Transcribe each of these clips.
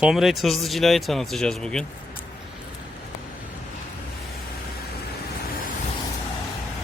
Comrade hızlı cilayı tanıtacağız bugün.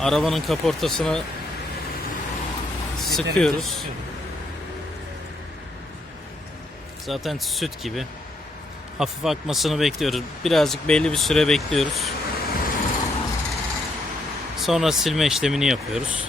Arabanın kaportasına sıkıyoruz. Zaten süt gibi. Hafif akmasını bekliyoruz. Birazcık belli bir süre bekliyoruz. Sonra silme işlemini yapıyoruz.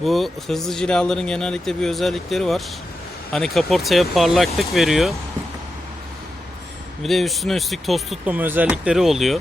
Bu hızlı cilaların genellikle bir özellikleri var. Hani kaportaya parlaklık veriyor. Bir de üstüne üstlük toz tutmama özellikleri oluyor.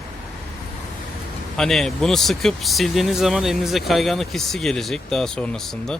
Hani bunu sıkıp sildiğiniz zaman elinize kayganlık hissi gelecek daha sonrasında.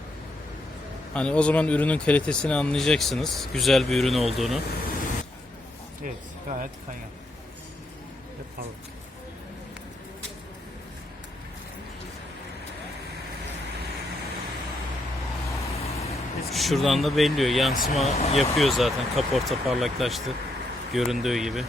Hani o zaman ürünün kalitesini anlayacaksınız. Güzel bir ürün olduğunu. Evet gayet kaygan. Ve. Şuradan da belliyor. Yansıma yapıyor zaten. Kaporta parlaklaştı. Göründüğü gibi.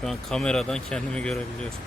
Şu an kameradan kendimi görebiliyorum.